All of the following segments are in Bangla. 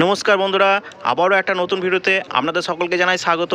নমস্কার বন্ধুরা আবারও একটা নতুন ভিডিওতে আপনাদের সকলকে জানাই স্বাগত।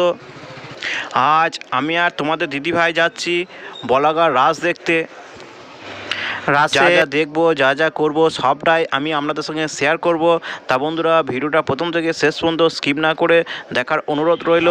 আজ আমি আর তোমাদের দিদিভাই যাচ্ছি বলাগার রাস দেখতে। রাসে যা যা দেখব যা যা করব সবটাই আমি আপনাদের সঙ্গে শেয়ার করব। তা বন্ধুরা ভিডিওটা প্রথম থেকে শেষ পর্যন্ত স্কিপ না করে দেখার অনুরোধ রইল।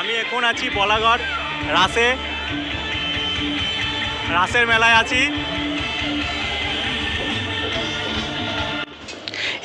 আমি এখন আছি বলাগড় রাসে। রাসের মেলায় আছি।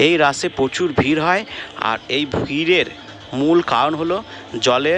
এই রাসে প্রচুর ভিড় হয় আর এই ভিড়ের মূল কারণ হলো জলে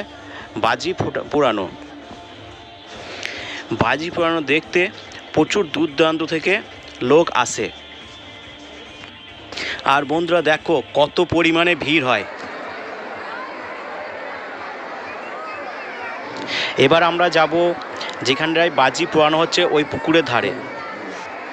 বাজি ফোটা পোড়ানো। বাজি পোড়ানো দেখতে প্রচুর দূর দূরান্ত থেকে লোক আসে। আর বন্ধুরা দেখো কত পরিমাণে ভিড় হয়। এবার আমরা যাব যেখানটায় বাজি পোড়ানো হচ্ছে ওই পুকুরের ধারে।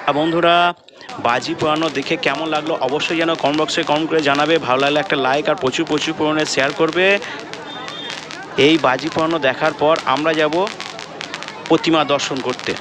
আর বন্ধুরা বাজি পোড়ানো দেখে কেমন লাগল অবশ্যই যেন কমেন্ট বক্সে কমেন্ট করে জানাবে। ভালো লাগলে একটা লাইক আর প্রচুর প্রচুর পরিমাণে শেয়ার করবে। এই বাজি পোড়ানো দেখার পর আমরা যাব প্রতিমা দর্শন করতে।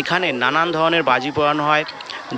এখানে নানান ধরনের বাজি পোড়ানো হয়।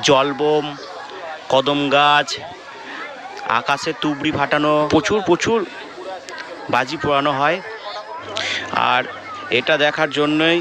জলবোম, কদম গাছ, আকাশে তুবড়ি ফাটানো, প্রচুর প্রচুর বাজি পোড়ানো হয়। আর এটা দেখার জন্যই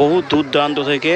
বহু দূর দূরান্ত থেকে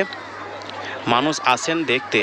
মানুষ আসেন দেখতে।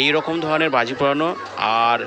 এই রকম ধরনের বাজি পোড়ানো আর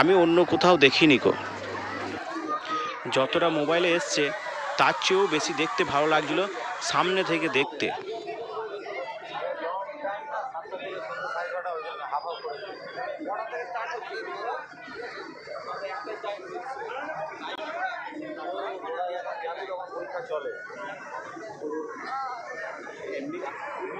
আমি অন্য কোথাও দেখিনি কো যতটা মোবাইলে এসছে, তার চেয়েও বেশি দেখতে ভালো লাগছিল সামনে থেকে দেখতে।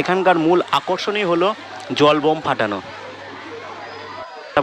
এখানকার মূল আকর্ষণই হলো জল বোম ফাটানো।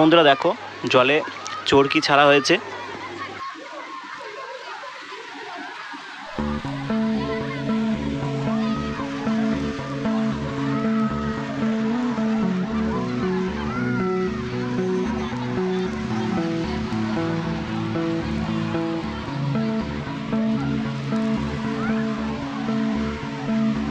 বন্ধুরা দেখো জলে চরকি ছাড়া হয়েছে।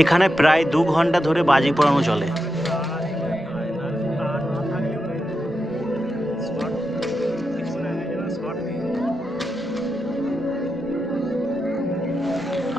এখানে প্রায় দু ঘণ্টা ধরে বাজি পোড়ানো চলে।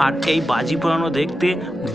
আর এই বাজি পোড়ানো দেখতে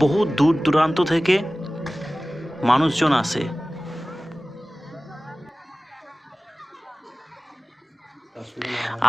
বহু দূর দূরান্ত থেকে মানুষজন আসে।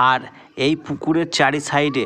আর এই পুকুরের চারি সাইডে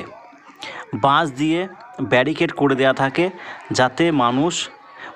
বাঁশ দিয়ে ব্যারিকেড করে দেওয়া থাকে যাতে মানুষ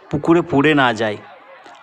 পুকুরে পড়ে না যায়।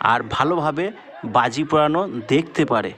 আর ভালোভাবে বাজি পোড়ানো দেখতে পারে।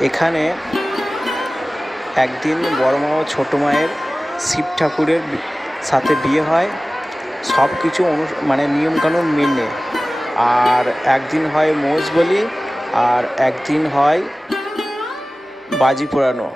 এখানে একদিন বড় মা ও ছোটো মায়ের শিব ঠাকুরের সাথে বিয়ে হয়। সব কিছু অনু মানে নিয়মকানুন মেনে। আর একদিন হয় মোষ বলি, আর একদিন হয় বাজি পোড়ানো।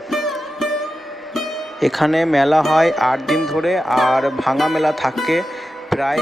এখানে মেলা হয় আট দিন ধরে, আর ভাঙা মেলা থাকে প্রায়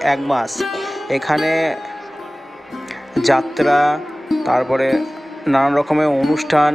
এক মাস। এখানে যাত্রা, তারপরে নানান রকমের অনুষ্ঠান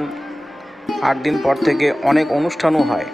আট দিন পর থেকে অনেক অনুষ্ঠানও হয়।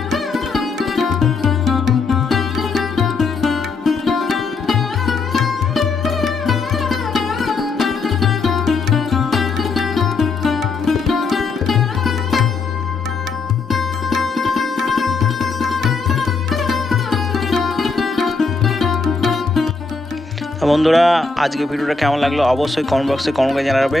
বন্ধুরা, আজকে ভিডিওটা কেমন লাগল অবশ্যই কমেন্ট বক্সে কমেন্ট করে জানাবে।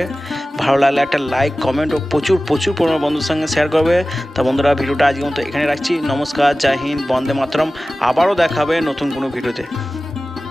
ভালো লাগলে একটা লাইক কমেন্ট ও প্রচুর প্রচুর পরিমাণ বন্ধুর সঙ্গে শেয়ার করবে। তা বন্ধুরা, ভিডিওটা আজকে মতো এখানে রাখছি। নমস্কার, জয় হিন্দ, বন্দে মাতরম। আবারও দেখাবে নতুন কোনো ভিডিওতে।